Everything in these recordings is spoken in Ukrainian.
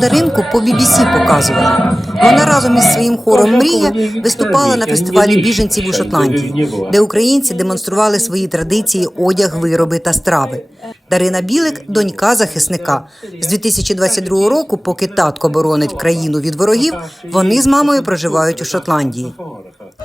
Катеринку по BBC показували. Вона разом із своїм хором Мрія виступала на фестивалі біженців у Шотландії, де українці демонстрували свої традиції, одяг, вироби та страви. Дарина Білик донька захисника. З 2022 року, поки татко боронить країну від ворогів, вони з мамою проживають у Шотландії.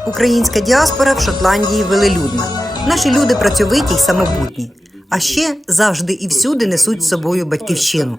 Українська діаспора в Шотландії велелюдна. Наші люди працьовиті й самобутні. А ще завжди і всюди несуть з собою батьківщину.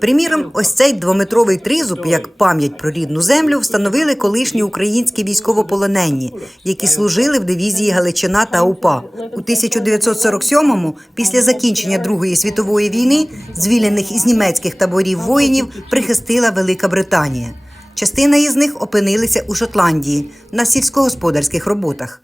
Приміром, ось цей двометровий тризуб, як пам'ять про рідну землю, встановили колишні українські військовополонені, які служили в дивізії Галичина та УПА. У 1947-му, після закінчення Другої світової війни, звільнених із німецьких таборів воїнів прихистила Велика Британія. Частина із них опинилися у Шотландії на сільськогосподарських роботах.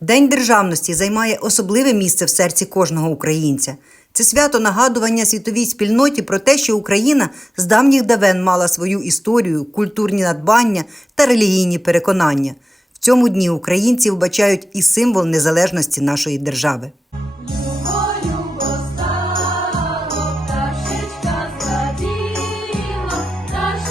День державності займає особливе місце в серці кожного українця. Це свято нагадування світовій спільноті про те, що Україна з давніх давен мала свою історію, культурні надбання та релігійні переконання. В цьому дні українці вбачають і символ незалежності нашої держави.